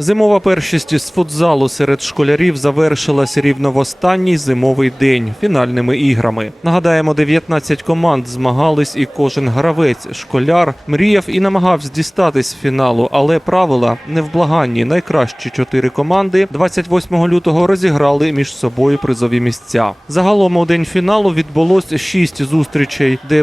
Зимова першість із футзалу серед школярів завершилась рівно в останній зимовий день фінальними іграми. Нагадаємо, 19 команд змагались, і кожен гравець, школяр мріяв і намагався дістатись фіналу, але правила невблаганні. Найкращі чотири команди 28 лютого розіграли між собою призові місця. Загалом у день фіналу відбулось шість зустрічей, де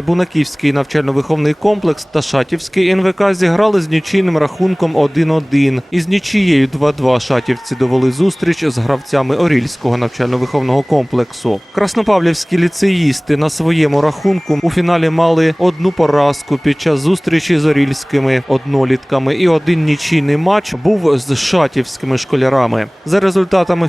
Бунаківський навчально-виховний комплекс та Шатівський НВК зіграли з нічийним рахунком 1-1. Із нічією 2-2 шатівці довели зустріч з гравцями Орільського навчально-виховного комплексу. Краснопавлівські ліцеїсти на своєму рахунку у фіналі мали одну поразку під час зустрічі з орільськими однолітками, і один нічийний матч був з шатівськими школярами. За результатами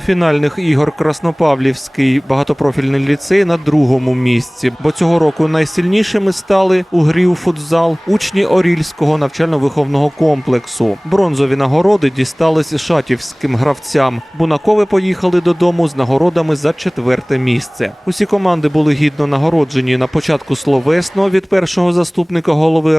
фінальних ігор Краснопавлівський багатопрофільний ліцей на другому місці, бо цього року найсильнішими стали у грі у футзал учні Орільського навчально-виховного комплексу. Бронзові нагороди дістались шатівським гравцям. Бунакови поїхали додому з нагородами за четверте місце. Усі команди були гідно нагороджені на початку словесно від першого заступника голови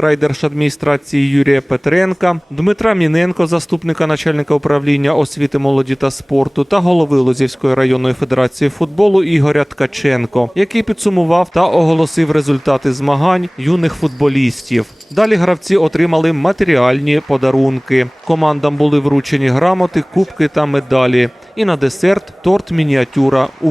райдержадміністрації Юрія Петренка, Дмитра Міненко, заступника начальника управління освіти, молоді та спорту, та голови Лозівської районної федерації футболу Ігоря Ткаченко, який підсумував та оголосив результати змагань юних футболістів. Далі гравці отримали матеріальні подарунки. Командам були вручені грамоти, кубки та медалі. І на десерт торт мініатюра у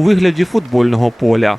вигляді футбольного поля.